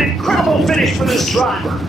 an incredible finish for this driver.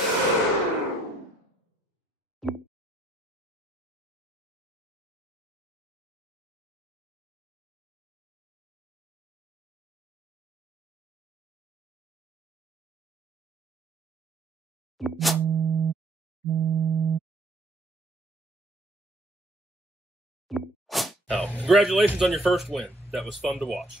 Oh, congratulations on your first win. That was fun to watch.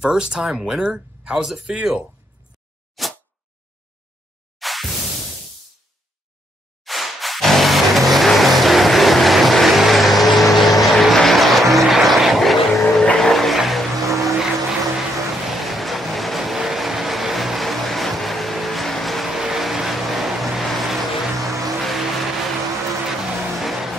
First time winner? How's it feel?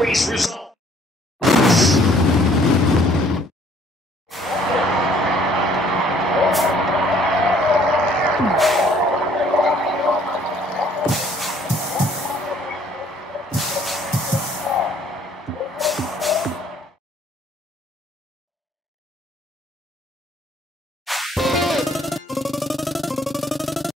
Race results.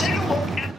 Let's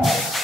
Bye.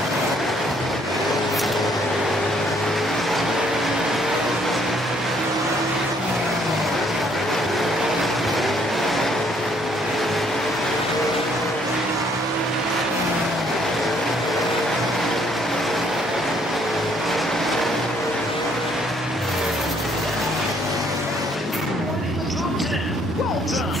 Well done.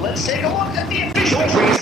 Let's take a look at the official race.